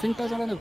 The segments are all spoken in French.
Fais une passe dans l'anneau.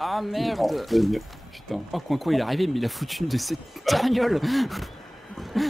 Ah merde vas-y. Putain. Oh, coin coin, il est arrivé, mais il a foutu une de ses tagnoles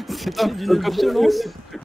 C'était Ah, d'une violence